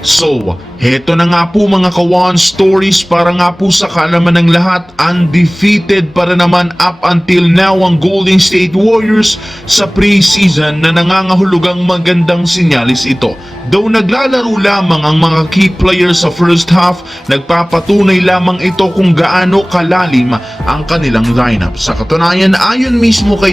So, heto na nga po mga kawan stories para nga po sa kaalaman ng lahat, undefeated para naman up until now ang Golden State Warriors sa preseason na nangangahulugang magandang sinyalis ito. Though naglalaro lamang ang mga key players sa first half, nagpapatunay lamang ito kung gaano kalalim ang kanilang lineup. Sa katunayan, ayon mismo kay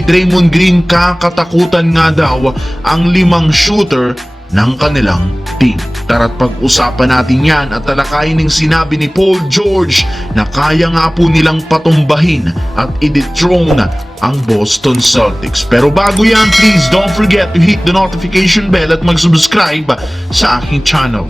Draymond Green, kakatakutan nga daw ang limang shooter ng kanilang team. Tara't pag-usapan natin yan at talakayin ng sinabi ni Paul George na kaya nga po nilang patumbahin at i-dethrone ang Boston Celtics. Pero bago yan, please don't forget to hit the notification bell at mag-subscribe sa aking channel.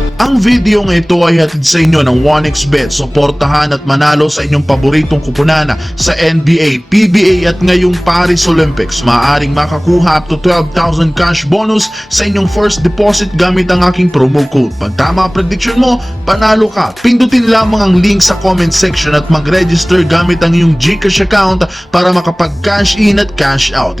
Ang video ng ito ay hatid sa inyo ng 1xBet. Suportahan at manalo sa inyong paboritong kupunan sa NBA, PBA at ngayong Paris Olympics. Maaaring makakuha up to 12,000 cash bonus sa inyong first deposit gamit ang aking promo code. Pag tama prediction mo, panalo ka. Pindutin lamang ang link sa comment section at mag-register gamit ang iyong Gcash account para makapag-cash in at cash out.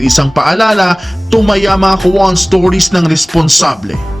Isang paalala, tumaya mga kawan stories ng responsable.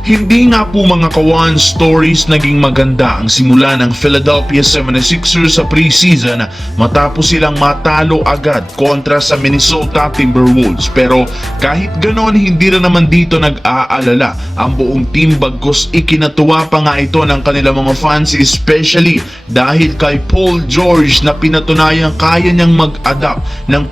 Hindi nga po mga kawan stories naging maganda ang simula ng Philadelphia 76ers sa preseason matapos silang matalo agad kontra sa Minnesota Timberwolves. Pero kahit ganon hindi rin naman dito nag-aalala ang buong team bagkos ikinatuwa pa nga ito ng kanilang mga fans especially dahil kay Paul George na pinatunayang kaya niyang mag-adapt ng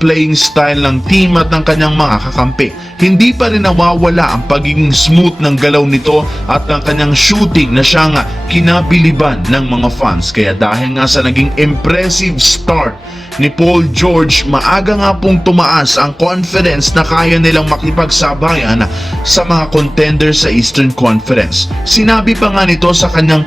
playing style ng team at ng kanyang mga kakampi. Hindi pa rin nawawala ang pagiging smooth ng galaw nito at ang kanyang shooting na siya nga kinabiliban ng mga fans. Kaya dahil nga sa naging impressive start ni Paul George, maaga nga pong tumaas ang confidence na kaya nilang makipagsabayan sa mga contenders sa Eastern Conference. Sinabi pa nga nito sa kanyang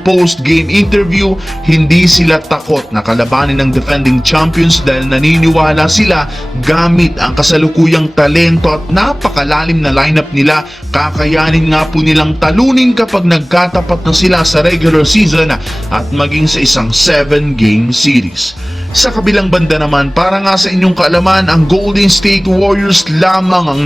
post-game interview, hindi sila takot na kalabanin ng defending champions dahil naniniwala sila gamit ang kasalukuyang talento at napakalalim na lineup nila, kakayanin nga po nilang talunin kapag nagkatapat na sila sa regular season at maging sa isang 7-game series. Sa kabilang banda naman, para nga sa inyong kaalaman, ang Golden State Warriors lamang ang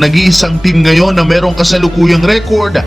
nag-iisang team ngayon na merong kasalukuyang record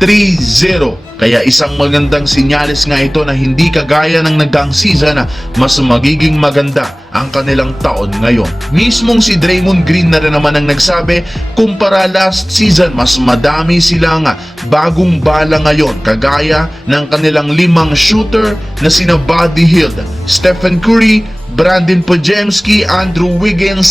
3-0. Kaya isang magandang sinyalis nga ito na hindi kagaya ng nagdaang season mas magiging maganda ang kanilang taon ngayon. Mismong si Draymond Green na rin naman ang nagsabi, kumpara last season, mas madami silang bagong bala ngayon kagaya ng kanilang limang shooter na sina Buddy Hield, Stephen Curry, Brandon Pojemski, Andrew Wiggins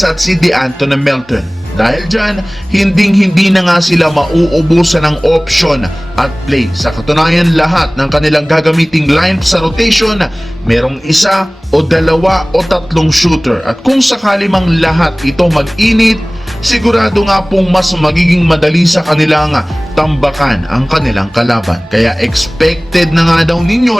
at si DeAnthony Melton. Dahil dyan, hinding-hindi na nga sila mauubusan ng option at play. Sa katunayan, lahat ng kanilang gagamiting line sa rotation, merong isa o dalawa o tatlong shooter. At kung sakali mang lahat ito mag-init, sigurado nga pong mas magiging madali sa kanilang tambakan ang kanilang kalaban. Kaya expected na nga daw ninyo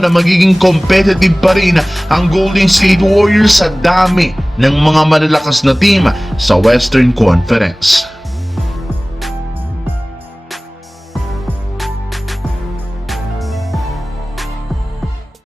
na magiging competitive pa rin ang Golden State Warriors sa dami ng mga malalakas na team sa Western Conference.